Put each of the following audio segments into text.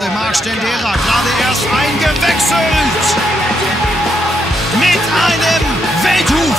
Der Marc Stendera gerade erst eingewechselt. Mit einem Welthuf.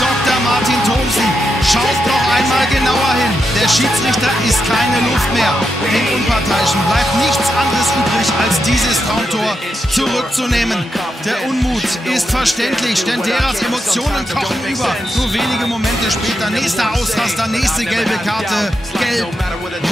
Dr. Martin Thomsen schaut noch einmal genauer hin. Der Schiedsrichter ist keine Luft mehr. Den Unparteiischen bleibt nichts anderes übrig, als dieses Traumtor zurückzunehmen. Der Unmut ist verständlich. Stenderas Emotionen kochen über. Wenige Momente später nächster Ausraster, nächste gelbe Karte. Gelb,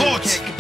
rot.